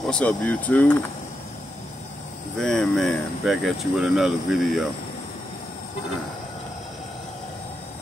What's up YouTube? Van Man back at you with another video. The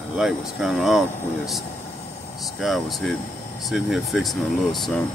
light was kind of off when the sky was hitting. Sitting here fixing a little something.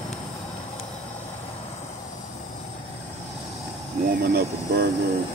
Warming up a burger.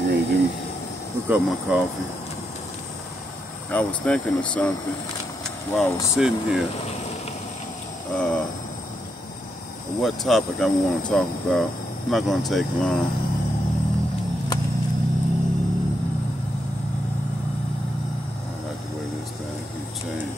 Ready to do hook up my coffee. I was thinking of something while I was sitting here. Uh, what topic I want to talk about. I'm not going to take long. I like the way this thing keeps changing.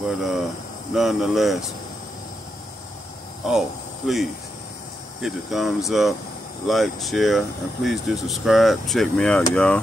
But uh, nonetheless, oh, please hit the thumbs up, like, share, and please do subscribe. Check me out, y'all.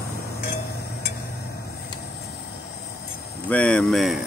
Van Man.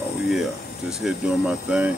Oh yeah, just here doing my thing.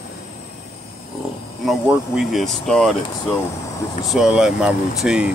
My work week has started, so this is sort of like my routine.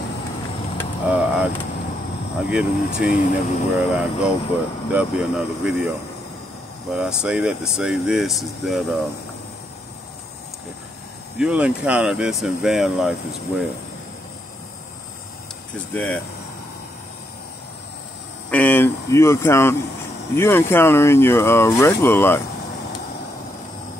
Uh, I I get a routine everywhere that I go, but that'll be another video. But I say that to say this is that uh, you'll encounter this in van life as well. Is that, and you encounter you encounter in your uh, regular life,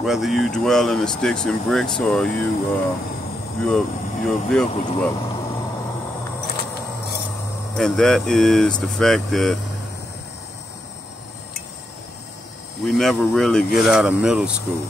whether you dwell in the sticks and bricks or you uh, you're you're a vehicle dweller, and that is the fact that we never really get out of middle school.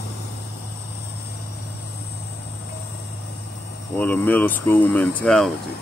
Or the middle school mentality,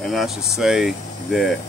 and I should say that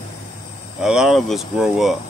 a lot of us grow up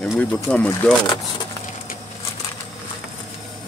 and we become adults.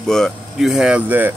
But you have that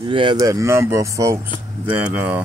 you have that number of folks that uh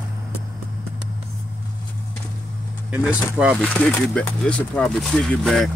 and this will probably kick it back this will probably kick it back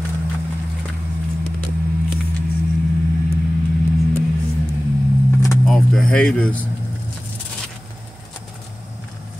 off the haters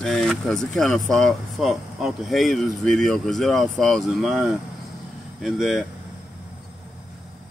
thing because it kind of fall, fall off the haters video because it all falls in line in that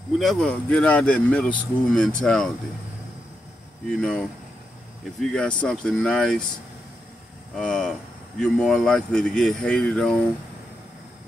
we never get out of that middle school mentality. You know, if you got something nice, uh, you're more likely to get hated on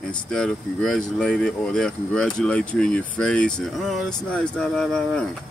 instead of congratulated, or they'll congratulate you in your face and, oh, that's nice, da da da da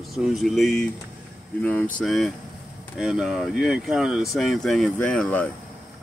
as soon as you leave, you know what I'm saying? And uh, you encounter the same thing in van life.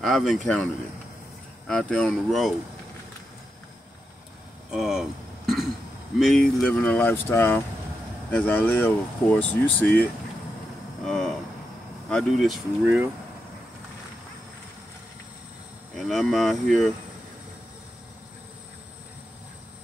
I've encountered it out there on the road. Uh, me living a lifestyle as I live, of course, you see it. Uh, I do this for real. And I'm out here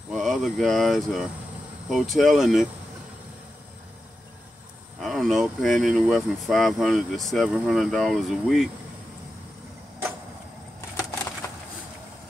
while other guys are hoteling it don't know, paying anywhere from five hundred to seven hundred dollars a week.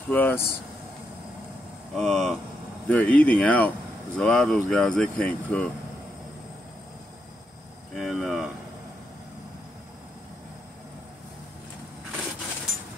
Plus, uh, they're eating out because a lot of those guys they can't cook, and uh,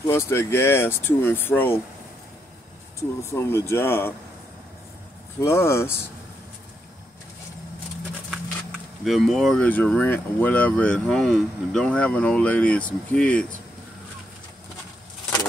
plus their gas to and fro, to and from the job. Plus their mortgage or rent or whatever at home and don't have an old lady and some kids. So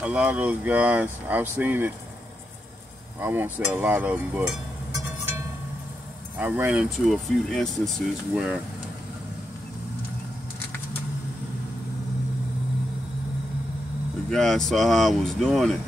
a lot of those guys, I've seen it. I won't say a lot of them, but I ran into a few instances where the guy saw how I was doing it.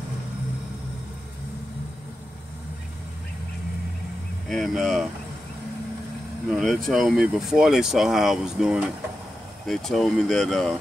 And uh, they told me before they saw how I was doing it, they told me that, uh,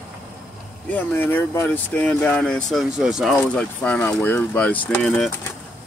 yeah, man, everybody's staying down there such and such. I always like to find out where everybody's staying at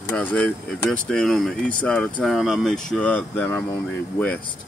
because they, if they're staying on the east side of town, I make sure that I'm on the west.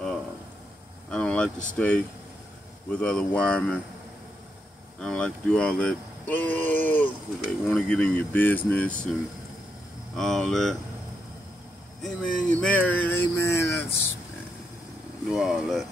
Uh, I don't like to stay with other wiremen. I don't like to do all that. Oh, they want to get in your business and all that hey man, you married, hey man, that's, do all that.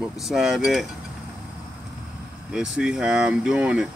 But beside that, Let's see how I'm doing it.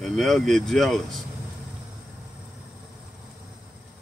And they'll get jealous.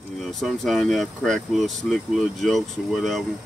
You know, sometimes they'll crack little slick little jokes or whatever.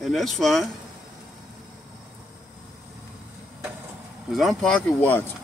And that's fine. Because I'm pocket watching.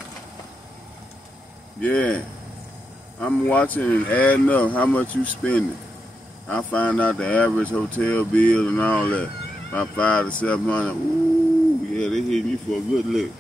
Yeah. I'm watching and adding up how much you spending. I find out the average hotel bill and all that. About five to seven hundred. Ooh, yeah, they hitting you for a good lick.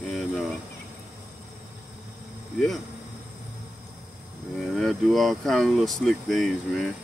And uh, yeah. And they'll do all kind of little slick things, man.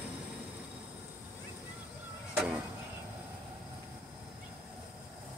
So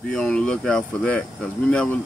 be on the lookout for that, because we never,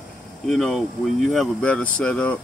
you know, when you have a better setup.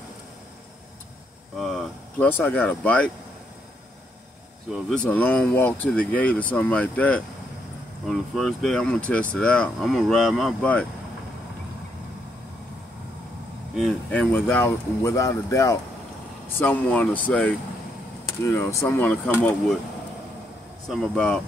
Uh, plus, I got a bike, so if it's a long walk to the gate or something like that, on the first day, I'm gonna test it out. I'm gonna ride my bike, and and without without a doubt, someone to say, you know, someone to come up with some about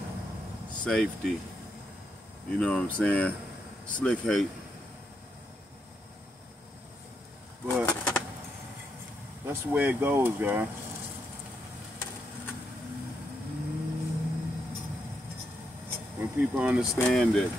safety. You know what I'm saying? Slick hate. But that's the way it goes, guys. When people understand that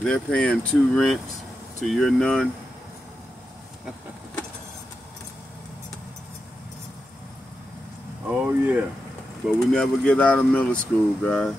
they're paying two rents to your none, oh yeah. But we never get out of middle school, guys.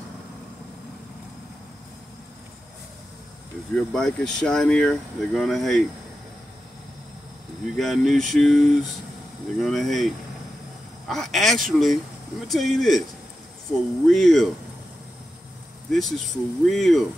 If your bike is shinier, they're gonna hate. If you got new shoes, you're gonna hate. I actually, let me tell you this, for real. This is for real.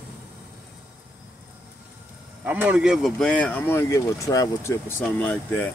I'm gonna give a band, I'm gonna give a travel tip or something like that.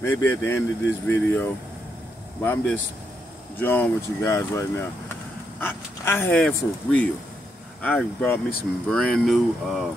Maybe at the end of this video. But I'm just jawing with you guys right now. I, I had for real. I brought me some brand new uh,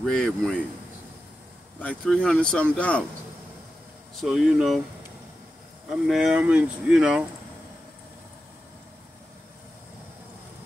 red wings. Like 300 something dollars. So, you know, I'm there, I'm in, you know,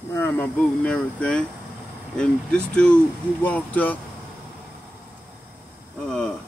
wearing my boot and everything. And this dude, he walked up, uh,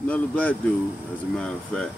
another black dude, as a matter of fact.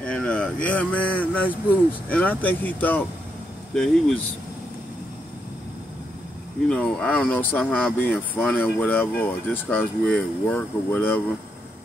And uh, yeah, man, nice boots. And I think he thought that he was, you know, I don't know, somehow being funny or whatever, or just cause we're at work or whatever.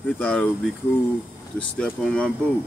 He thought it would be cool to step on my boot.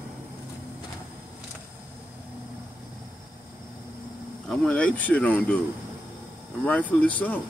I went ape shit on dude, and rightfully so.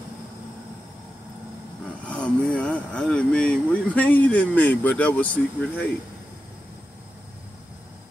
Uh, oh man, I, I didn't mean. What do you mean you didn't mean? But that was secret hate.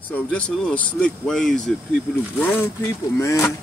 So just a little slick ways that people do. Grown people, man.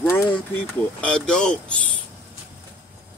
Grown people, adults,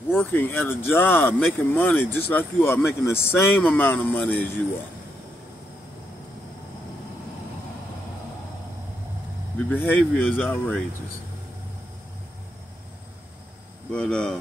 working at a job, making money just like you are, making the same amount of money as you are. The behavior is outrageous. But uh,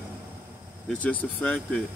it's just the fact that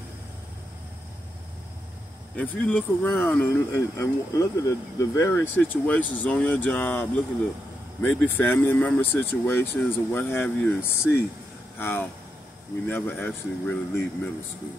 if you look around and, and, and look at the, the, various situations on your job, look at the maybe family member situations or what have you, and see how we never actually really leave middle school.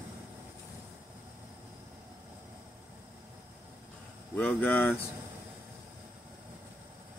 Well, guys,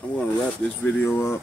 I'm going to wrap this video up.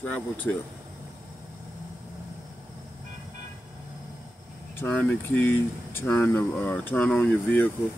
Travel tip. turn the key, turn the uh, turn on your vehicle,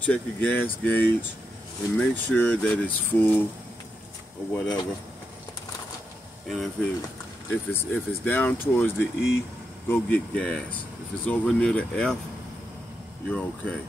check your gas gauge, and make sure that it's full or whatever. And if it if it's if it's down towards the E, go get gas. If it's over near the F, you're okay.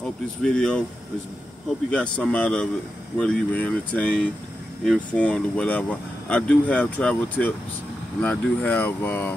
Hope this video is hope you got some out of it, whether you were entertained, informed, or whatever. I do have travel tips, and I do have. Uh,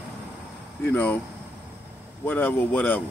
you know, whatever, whatever.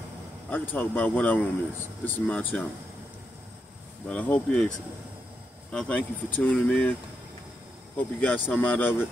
I can talk about whatever on this. This is my channel. But I hope you, I thank you for tuning in. Hope you got some out of it.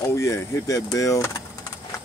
Oh yeah, hit that bell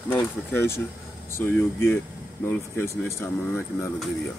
notification so you'll get notification next time I make another video.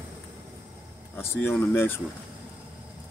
I'll see you on the next one.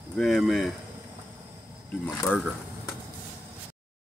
Van Man, do my burger.